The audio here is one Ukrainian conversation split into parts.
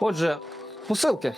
Отже, посилки.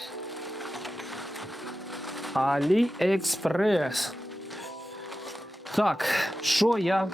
AliExpress. Так, що я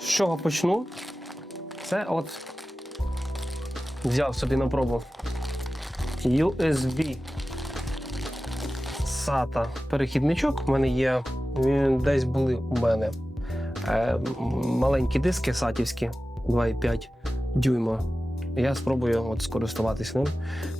з чого почну? Це от взяв собі на пробу USB SATA перехідничок. У мене є, десь були у мене е, маленькі диски сатівські 2,5 дюйма. Я спробую от скористуватися ним.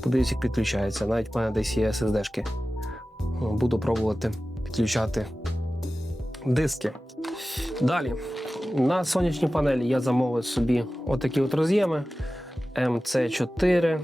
Подивлюсь, як підключається. Навіть в мене десь є SSD-шки. Буду пробувати підключати диски. Далі. На сонячній панелі я замовив собі отакі от роз'єми MC4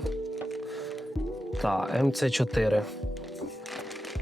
та MC4.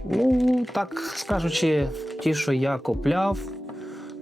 Ну, так скажучи, ті, що я купляв,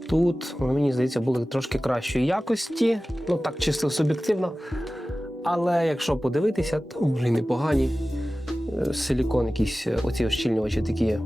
тут, мені здається, були трошки кращої якості. Ну, так чисто суб'єктивно. Але якщо подивитися, то може й непогані. Е, Силікон, якісь е, оці ощільнювачі такі е,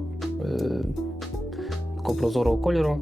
такого прозорого кольору.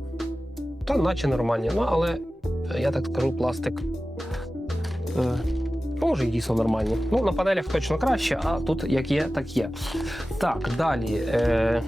Та наче нормальні. Ну, але я так скажу, пластик. Е, може дійсно нормальні. Ну, на панелях точно краще, а тут як є, так є. Так, далі. Е,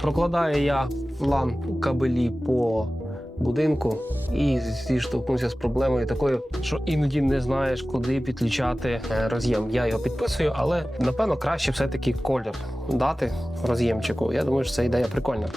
прокладаю я LAN кабелі по будинку і зіштовхнувся з проблемою такою, що іноді не знаєш, куди підключати е, роз'єм. Я його підписую, але напевно краще все-таки колір дати роз'ємчику. Я думаю, що це ідея прикольна.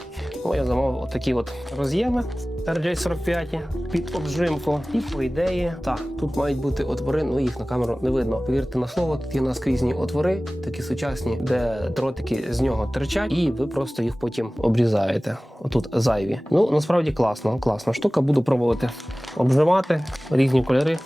Тому я замовив отакі от роз'єми RJ45 під обжимку. І по ідеї, так, тут мають бути отвори, ну їх на камеру не видно. Повірте на слово, тут є наскрізні отвори, такі сучасні, де дротики з нього терчать, і ви просто їх потім обрізаєте. Отут зайві. Ну насправді класно, класна штука. Буду пробувати обжимати різні кольори.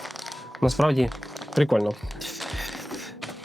Насправді прикольно.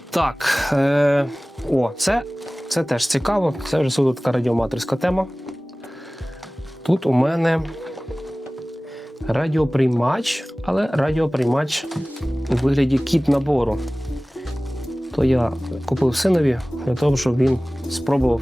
Так, е, о, це, це теж цікаво. Це вже суто така радіоматорська тема. Тут у мене радіоприймач, але радіоприймач у вигляді кіт набору. То я купив синові для того, щоб він спробував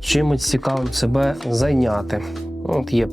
чимось цікавим себе зайняти. От є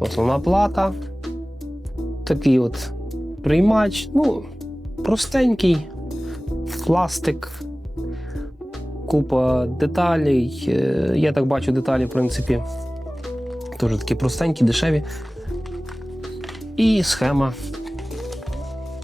основна плата, такий от приймач, ну, простенький, пластик, купа деталей. Е, Я так бачу деталі, в принципі, теж такі простенькі, дешеві. І схема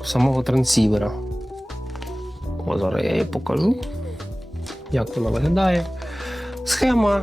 самого трансівера. О, зараз я її покажу, як вона виглядає. Схема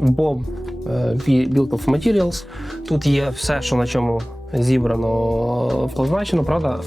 Bob е, Build of Materials. Тут є все, що на чому зібрано, позначено, правда,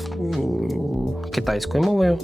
китайською мовою.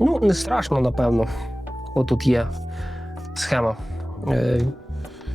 Ну, не страшно, напевно. Отут є схема е,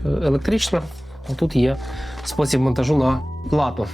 електрична, а тут є спосіб монтажу на плату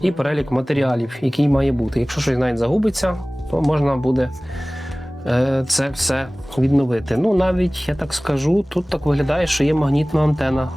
і перелік матеріалів, який має бути. Якщо щось навіть загубиться, то можна буде е, це все відновити. Ну, навіть я так скажу, тут так виглядає, що є магнітна антена.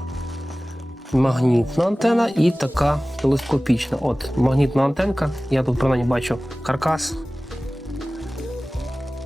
Магнітна антена і така телескопічна. От магнітна антенка. Я тут принаймні бачу каркас.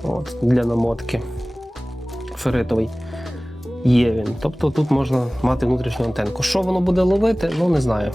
От, для намотки. Ферритовий. Є він. Тобто тут можна мати внутрішню антенку. Що воно буде ловити, ну не знаю.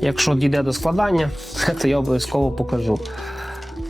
Якщо дійде до складання, то я обов'язково покажу.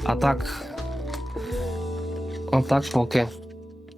А так, отак поки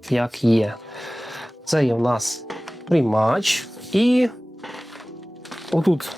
як є. Це є в нас приймач. І отут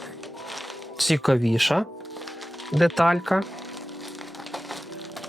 цікавіша деталька.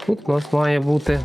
Тут у нас має бути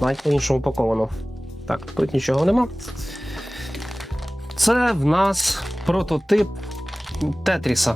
навіть по-іншому упаковано. Так, тут нічого нема. Це в нас прототип Тетріса.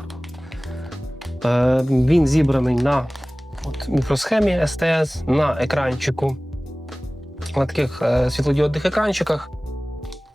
Е, він зібраний на от, мікросхемі STS, на екранчику. На таких е, світлодіодних екранчиках.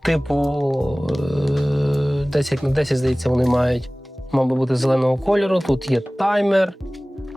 Типу е, 10 на 10, здається, вони мають. Мав би бути зеленого кольору. Тут є таймер,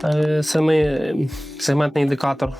е, семи, сегментний індикатор.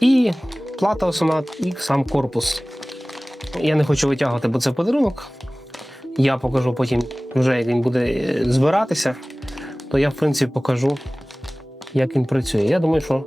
І плата основна, і сам корпус. Я не хочу витягувати, бо це подарунок. Я покажу потім, вже як він буде е, збиратися, то я, в принципі, покажу, як він працює. Я думаю, що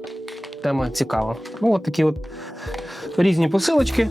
тема цікава. Ну, от такі от різні посилочки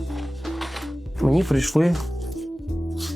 мені прийшли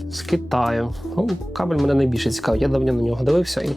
з Китаю. Ну, кабель мене найбільше цікавить. Я давно на нього дивився і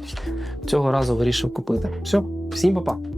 цього разу вирішив купити. Все, всім па-па.